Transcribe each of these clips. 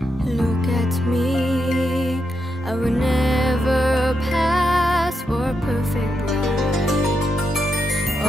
Look at me, I will never pass for a perfect bride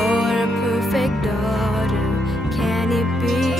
or a perfect daughter. Can it be?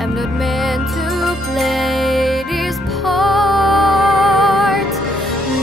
I'm not meant to play this part.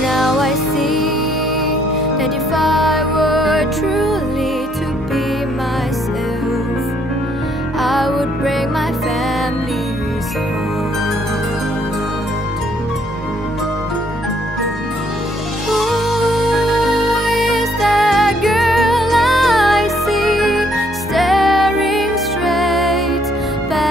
Now I see that if I were true.